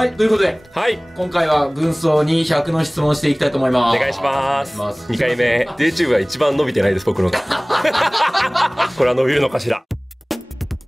はいということではい。今回は軍曹に100の質問をしていきたいと思います。お願いします。お願いします。2回目。YouTube は一番伸びてないです僕のが これは伸びるのかしら。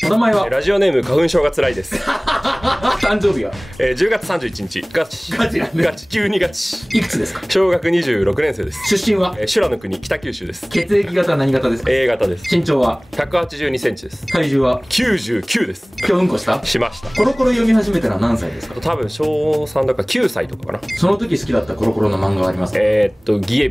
お名前は？ラジオネーム花粉症が辛いです、誕生日は？えー、10月31日ガチ。ガチなんだ。ガチ。急にガチいくつですか？小学26年生です、出身は？えー、修羅の国北九州です。血液型は何型ですか？A 型です。身長は？182センチです。体重は？99です。今日うんこした？しました。コロコロ読み始めたのは何歳ですか？多分小3だから9歳とかかな。その時好きだったコロコロの漫画はありますか？えー、っとギエ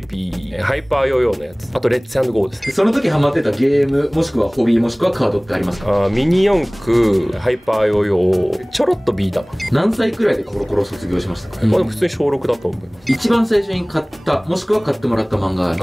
ピーハイパーヨーヨーのやつ。あとレッツゴーです。その時ハマってたゲームもしくはホビーもしくはカードってありますか？あーミニ四駆ハイパーヨーヨーちょろっとビー玉、何歳くらいでコロコロを卒業しましたか、まあでも普通に小6だと思います一番最初に買ったもしくは買ってもらった漫画は？ああ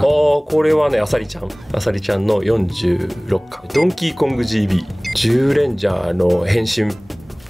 これはねあさりちゃん。あさりちゃんの46巻ドンキーコング GB 10レンジャーの変身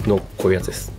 のこういうやつです。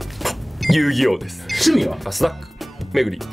遊戯王です。趣味は？あスナック。巡り。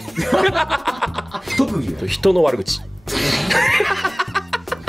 特技は？人の悪口。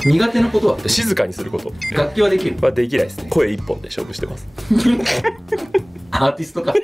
苦手なことは？静かにすること。楽器はできるはできないですね。声一本で勝負してます アーティストか。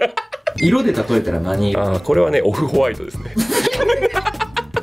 色で例えたら何？ああこれはねオフホワイトですね。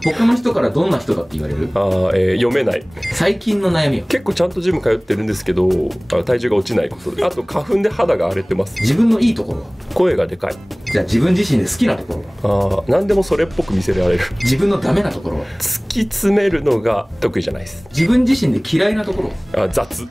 他の人からどんな人だって言われる？あー、えー読めない。最近の悩みは？結構ちゃんとジム通ってるんですけどあ体重が落ちないことで。あと花粉で肌が荒れてます。自分のいいところは？声がでかいじゃあ自分自身で好きなところは？あー何でもそれっぽく見せられる。自分のダメなところは？突き詰めるのが得意じゃないです。自分自身で嫌いなところ？はあ雑。昨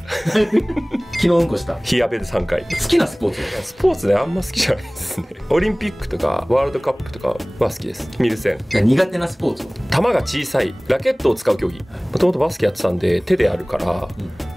日うんこした？冷やべで3回。好きなスポーツは？スポーツねあんま好きじゃないですね。オリンピックとかワールドカップとかは好きです。見る線。苦手なスポーツは？球が小さい。ラケットを使う競技。もともとバスケやってたんで手でやるから、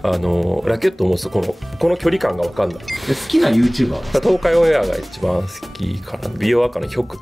あのラケットを持つとこのこの距離感が分かんない。で好きな YouTuber は？東海オンエアが一番好きかな。美容赤のヒョク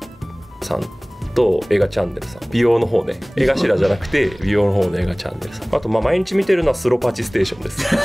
さんと映画チャンネルさん。美容の方ね。映画白じゃなくて 美容の方の映画チャンネルさん。あとまあ毎日見てるのはスロパチステーションです。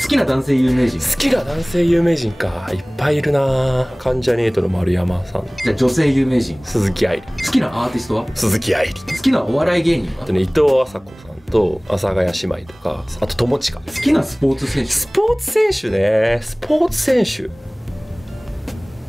好きな男性有名人？好きな男性有名人か。いっぱいいるな。関ジャニエイトの丸山さん。じゃあ女性有名人？鈴木愛理。好きなアーティストは？鈴木愛理。好きなお笑い芸人は？あとね伊藤麻子さんと阿佐ヶ谷姉妹とかあと友近。好きなスポーツ選手スポーツ選手ね。スポーツ選手。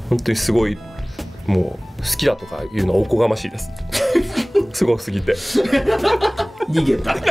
本当にすごいもう好きだとかいうのはおこがましいです。すごすぎて。逃げた。好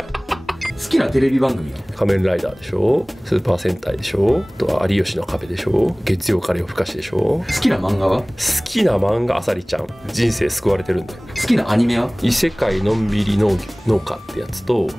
きなテレビ番組は仮面ライダーでしょ？スーパー戦隊でしょ？あとは有吉の壁でしょ？月曜カレーをふかしでしょ？好きな漫画は？好きな漫画あさりちゃん。人生救われてるんだよ。好きなアニメは？異世界のんびり農農家ってやつと、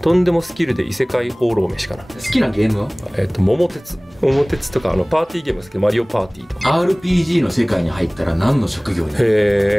とんでもスキルで異世界放浪飯かな。好きなゲームは？えっ、と桃鉄桃鉄とかあのパーティーゲームですけどマリオパーティーとか。RPG の世界に入ったら何の職業になるへ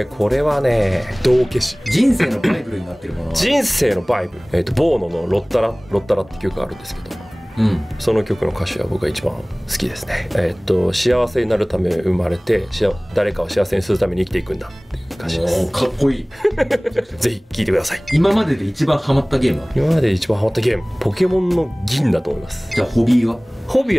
えこれはね道化師。人生のバイブルになってるものは。人生のバイブル、えー、とボーノのロッタラ「ロッタラ」って曲があるんですけど。うん。その曲の歌詞は僕が一番好きですね。えっ、と幸せになるため生まれて誰かを幸せにするために生きていくんだっていう歌詞ですかっこいい。ぜひ聴いてください。今までで一番ハマったゲームは？今まで一番ハマったゲーム。ポケモンの銀だと思います。じゃあホビーは？ホビー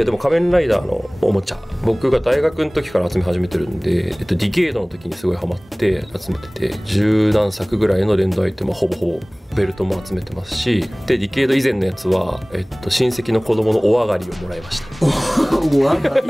はでも仮面ライダーのおもちゃ。僕が大学の時から集め始めてるんで、えっと、ディケードの時にすごいハマって集めてて十何作ぐらいの連動アイテムはほぼほぼベルトも集めてますしでディケード以前のやつは、えっと、親戚の子供のお上がりをもらいました。おわがり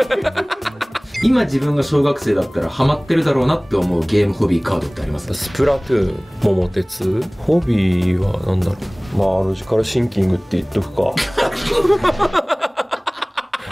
今自分が小学生だったらハマってるだろうなって思うゲームホビーカードってありますか？スプラトゥーン桃鉄。ホビーは何だろう。まあロジカルシンキングって言っとくか。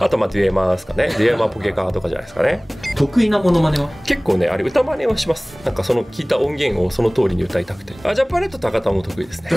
あとまあデュエマーですかね。デュエマーポケカーとかじゃないですかね。得意なモノマネは？結構ねあれ歌真似をします。なんかその聞いた音源をその通りに歌いたくて。あジャパネット高田も得意ですね。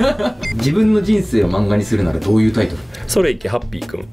自分の人生を漫画にするならどういうタイトル？それいけハッピーくん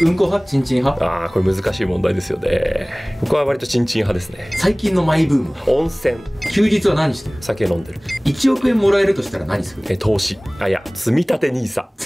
うんこ派？チンチン派？あーこれ難しい問題ですよね。僕は割とチンチン派ですね。最近のマイブームは？温泉。休日は何してる？酒飲んでる。1億円もらえるとしたら何する？え投資。あいや積み立て NISA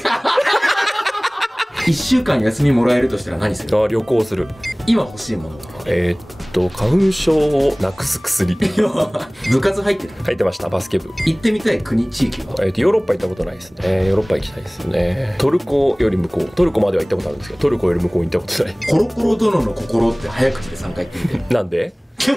1週間休みもらえるとしたら何する？あ旅行する。今欲しいものは？えーっと花粉症をなくす薬。部活入ってる。書いてましたバスケ部。行ってみたい国地域は？えーっとヨーロッパ行ったことないですね。ヨーロッパ行きたいですよね。トルコより向こう。トルコまでは行ったことあるんですけどトルコより向こうに行ったことない。コロコロ殿の心って早口で3回言ってみてなんで？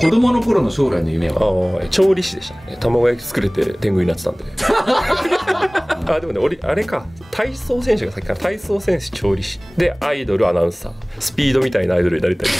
子供の頃の将来の夢あはー調理師でしたね。卵焼き作れて天狗になってたんで あでもね俺あれか。体操選手が先から体操選手調理師。でアイドルアナウンサー。スピードみたいなアイドルになりたい。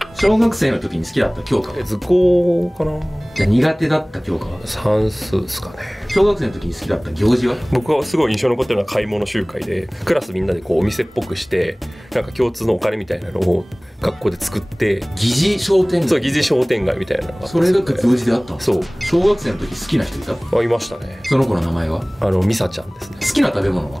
小学生の時に好きだった教科図工かな？じゃあ苦手だった教科は。算数ですかね小学生の時に好きだった行事は？僕はすごい印象に残ってるのは買い物集会でクラスみんなでこうお店っぽくしてなんか共通のお金みたいなのを学校で作って疑似商店そう街疑似商店街みたいなそれが行事であったの？そう。小学生の時好きな人いた？あいましたね。その子の名前は？あのミサちゃんですね。好きな食べ物は？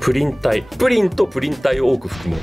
プリン体プリンとプリン体を多く含む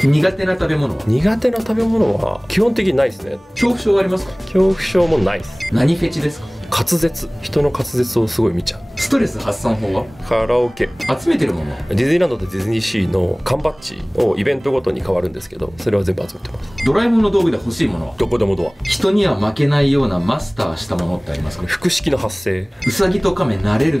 苦手な食べ物は？苦手な食べ物は基本的にないですね。恐怖症はありますか？恐怖症もないです。何フェチですか？滑舌人の滑舌をすごい見ちゃう。ストレス発散法は？カラオケ。集めてるもの？はディズニーランドとディズニーシーの缶バッジをイベントごとに変わるんですけどそれは全部集めてます。ドラえもんの道具で欲しいものは？どこでもドア。人には負けないようなマスターしたものってありますか？複式の発声ウサギとカメ慣れる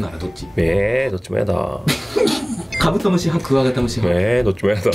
ならどっち？えー、どっちもやだ。カブトムシ派クワガタムシ派。えー、どっちもやだ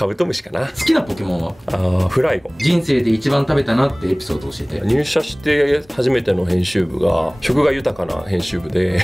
カブトムシかな。好きなポケモンは？あーフライゴ人生で一番食べたなってエピソード教えて。入社して初めての編集部が食が豊かな編集部で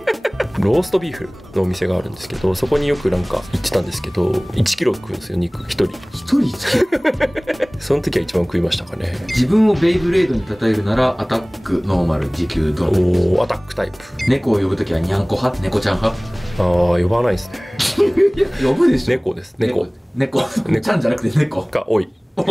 ローストビーフのお店があるんですけどそこによくなんか行ってたんですけど1キロ食うんですよ肉。1人。一人好き その時は一番食いましたかね。自分をベイブレードに例えるならアタックノーマル時給どのおーアタックタイプ。猫を呼ぶときはニャンコ派？猫ちゃん派？あー呼ばないですね。呼ぶでしょ。猫です。猫。猫。猫。ちゃんじゃなくて猫。が多い。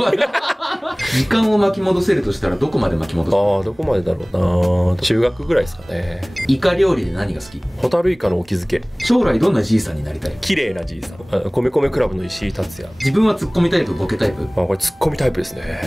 時間を巻き戻せるとしたらどこまで巻き戻す？ああどこまでだろうな。中学ぐらいですかね。イカ料理で何が好き？ホタルイカのお気づけ。将来どんなじいさんになりたい？綺麗なじいさん。あ米米クラブの石井達也。自分はツッコミタイプボケタイプ？あこれツッコミタイプですね。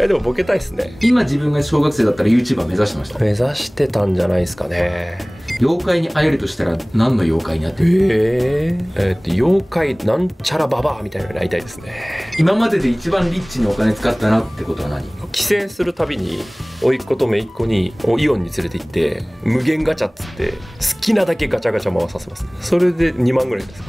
えでもボケたいですね。今自分が小学生だったら YouTuber 目指してました。目指してたんじゃないですかね妖怪に会えるとしたら何の妖怪に会ってる？えー、えーって妖怪なんちゃらババアみたいなのになりたいですね。今までで一番リッチにお金使ったなってことは何？帰省するたびに甥っ子と姪っ子におイオンに連れて行って無限ガチャっつって好きなだけガチャガチャ回させますそれで2万ぐらいです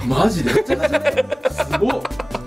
マジで？ガチャガチャ？すごっ。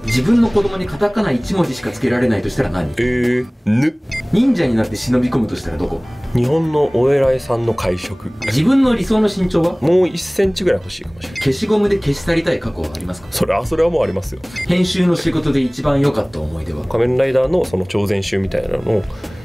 自分の子供にカタカナ1文字しかつけられないとしたら何？えー、ぬ忍者になって忍び込むとしたらどこ？日本のお偉いさんの会食。自分の理想の身長は？もう1センチぐらい欲しいかもしれない。消しゴムで消し去りたい過去はありますか？それはそれはもうありますよ。編集の仕事で一番良かった思い出は？仮面ライダーのその超全集みたいなのを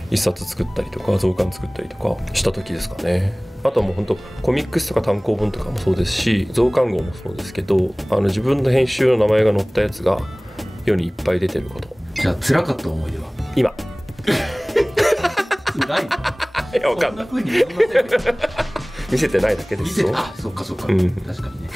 一冊作ったりとか増刊作ったりとかした時ですかね。あとはもう本当コミックスとか単行本とかもそうですし増刊号もそうですけどあの自分の編集の名前が載ったやつが世にいっぱい出てること。じゃあ辛かった思い出は？今辛いない やわかんない。そんな風に見えません見せてないだけですよ。見せてあそっかそっか、うん。確かにね。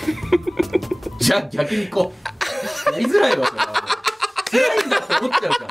じゃあ逆にこう。やりづらいわそれは。辛いんだって思っちゃうか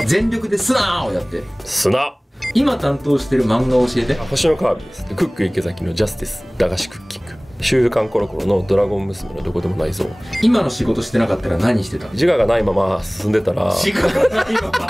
ら全力でスナーをやって。砂今担当してる漫画を教えて。星のカービィです。クック池崎のジャスティス。駄菓子クッキング。週刊コロコロのドラゴン娘のどこでもないぞ。今の仕事してなかったら何してた自我がないまま進んでたら。自我がないまま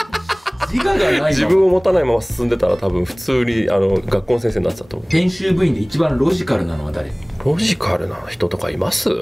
自我がないまま自分を持たないまま進んでたら多分普通にあの学校の先生になってたと思う。編集部員で一番ロジカルなのは誰？ロジカルな人とかいます？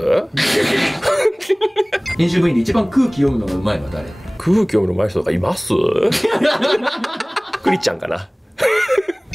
編集部員で一番空気読むのがうまいのは誰？空気読むの上手い人とかいます？クリちゃんかな？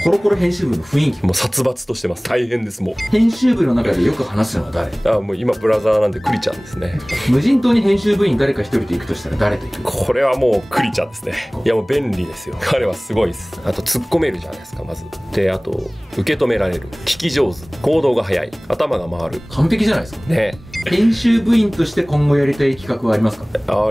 コロコロ編集部の雰囲気。もう殺伐としてます。大変ですもう。編集部の中でよく話すのは誰？あもう今ブラザーなんでクリちゃんですね。無人島に編集部員誰か一人と行くとしたら誰と行く？これはもうクリちゃんですね。いやもう便利ですよ。彼はすごいです。あと突っ込めるじゃないですかまず。であと受け止められる。聞き上手。行動が早い。頭が回る。完璧じゃないですか。ね。編集部員として今後やりたい企画はありますか？あ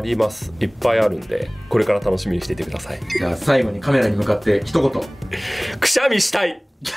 ります。いっぱいあるんでこれから楽しみにしていてください。じゃあ最後にカメラに向かって一言。くしゃみしたい。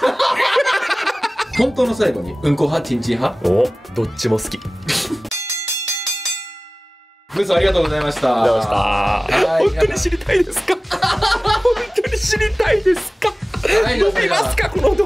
本当の最後にうんこ派チンチン派？おどっちも好き。ブースありがとうございました。ありがとうございました。はい本当に知りたいですか？本当に知りたいですか？はい伸びますか？この動